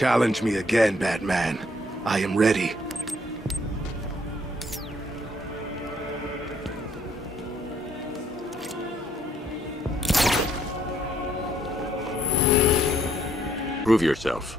Challenge me again, Batman. I am ready. Prove yourself.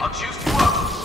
I'll choose you up.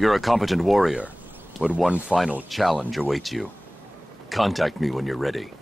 You're a competent warrior, but one final challenge awaits you. Contact me when you're ready.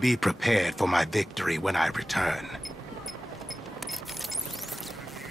Be prepared for my victory when I return.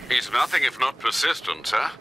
He's nothing if not persistent, sir.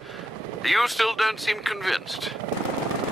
You still don't seem convinced.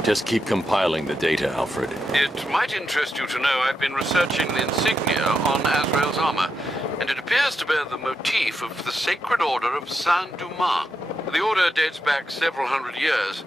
Just keep compiling the data, Alfred. It might interest you to know I've been researching the insignia on Azrael's armor, and it appears to bear the motif of the Sacred Order of Saint-Dumas. The order dates back several hundred years.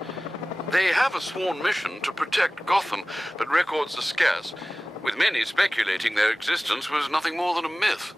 They have a sworn mission to protect Gotham, but records are scarce, with many speculating their existence was nothing more than a myth.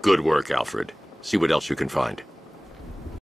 Good work, Alfred. See what else you can find.